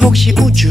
혹시 우주?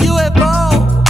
UFO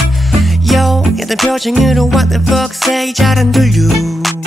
Yo 얘들 표정으로 what the fuck say 잘안 들려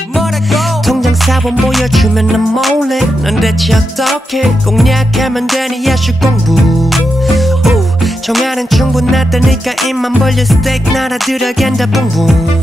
뭐라고 통장 사본 보여주면 난 몰래. 넌 대체 어떻게? 공략하면 되니 야식 공부. 우, 정화는 충분하다니까 입만 벌려 스테이크 날아 들어간다 붕붕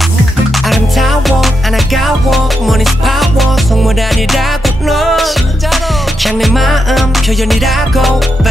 아름다워 안 아까워 money's power 속물 아니라고 넌. 진짜로. 그냥 내 마음 표현이라고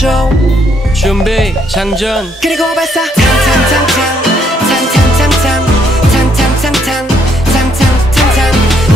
멈춰 준비 장전. 그리고 발사. 탕탕탕탕 탕탕탕탕 탕탕탕탕 탕탕탕탕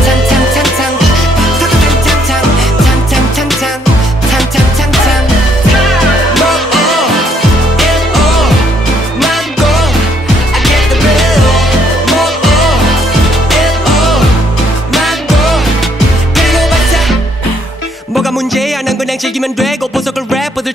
탕탕탕탕 탕탕탕탕 그냥 즐기면 되고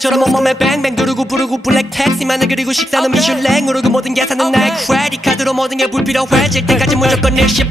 래퍼들처럼 온몸에 뱅뱅 두르고 부르고 블랙 택시만을 그리고 식사는 Okay. 미슐랭으로 그 모든 계산은 나의 Okay. 크레딧 카드로 모든 게 불필요해 질 때까지 무조건 일시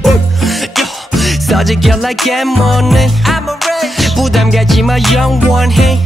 써지게 like I'm a rich. 부담 가지 마 영원히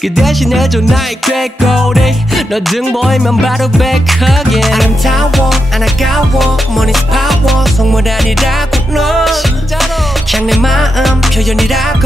그 대신 해줘 나의 꾀꼬리. 너등 보이면 바로 back again 아름다워 안 아까워 money's power. 속물 아니라고 넌 진짜로. 그냥 내 마음 표현이라고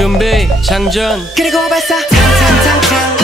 준비 장전 그리고 발사 탕탕탕탕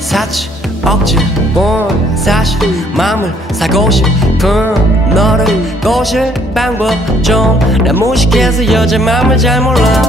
사치 억지 본 사실 마음을 사고 싶은 너를 꼬실 방법 좀난 무식해서 여자 마음을 잘 몰라.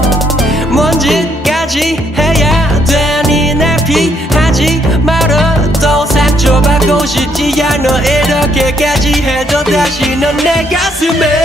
뭔지까지 해야 되니 날 피하지 말아. 또 상처받고 싶지 않아. 이렇게까지 해도 다시 넌 내 가슴에